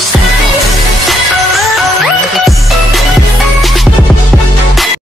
stay